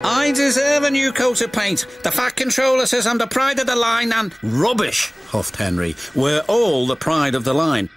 I deserve a new coat of paint. The Fat Controller says I'm the pride of the line and... Rubbish, huffed Henry. We're all the pride of the line.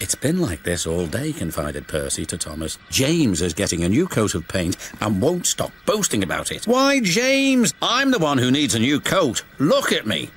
It's been like this all day, confided Percy to Thomas. James is getting a new coat of paint and won't stop boasting about it. Why, James? I'm the one who needs a new coat. Look at me.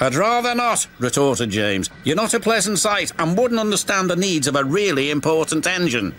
I'd rather not, retorted James. You're not a pleasant sight and wouldn't understand the needs of a really important engine.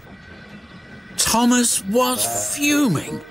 Thomas was fuming.